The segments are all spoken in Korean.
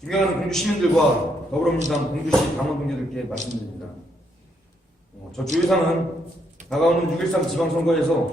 존경하는 공주 시민들과 더불어민주당 공주시 당원 동료들께 말씀드립니다. 어, 저 주의사는 다가오는 6.13 지방선거에서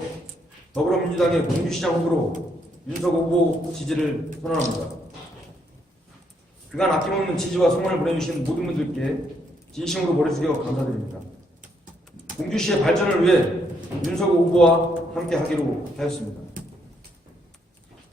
더불어민주당의 공주시장 후보로 윤석 후보 지지를 선언합니다. 그간 아낌없는 지지와 성원을 보내주신 모든 분들께 진심으로 머리 숙여 감사드립니다. 공주시의 발전을 위해 윤석 후보와 함께 하기로 하였습니다.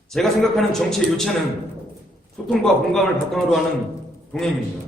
제가 생각하는 정치의 요체는 소통과 공감을 바탕으로 하는 동행입니다.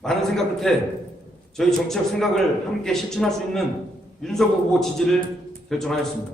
많은 생각 끝에 저희 정치적 생각을 함께 실천할 수 있는 윤석 후보 지지를 결정하였습니다.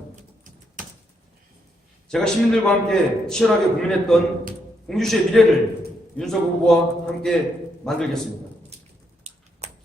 제가 시민들과 함께 치열하게 고민했던 공주시의 미래를 윤석 후보와 함께 만들겠습니다.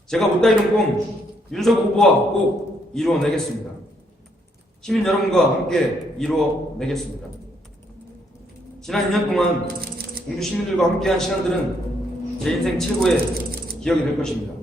제가 못 다 이룬 꿈 윤석 후보와 꼭 이루어내겠습니다. 시민 여러분과 함께 이루어내겠습니다. 지난 2년 동안 공주 시민들과 함께한 시간들은 제 인생 최고의 기억이 될 것입니다.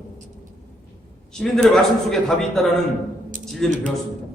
시민들의 말씀 속에 답이 있다라는 진리를 배웠습니다.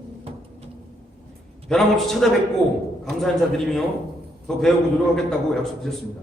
변함없이 찾아뵙고 감사 인사드리며 더 배우고 노력하겠다고 약속드렸습니다.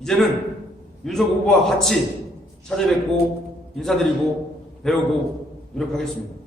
이제는 윤석 후보와 같이 찾아뵙고 인사드리고 배우고 노력하겠습니다.